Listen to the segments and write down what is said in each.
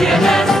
يا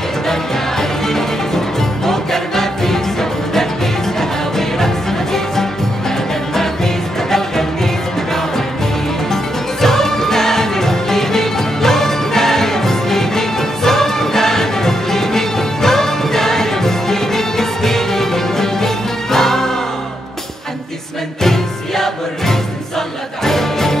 انتس منتس يا ابو الريس نسلط عليك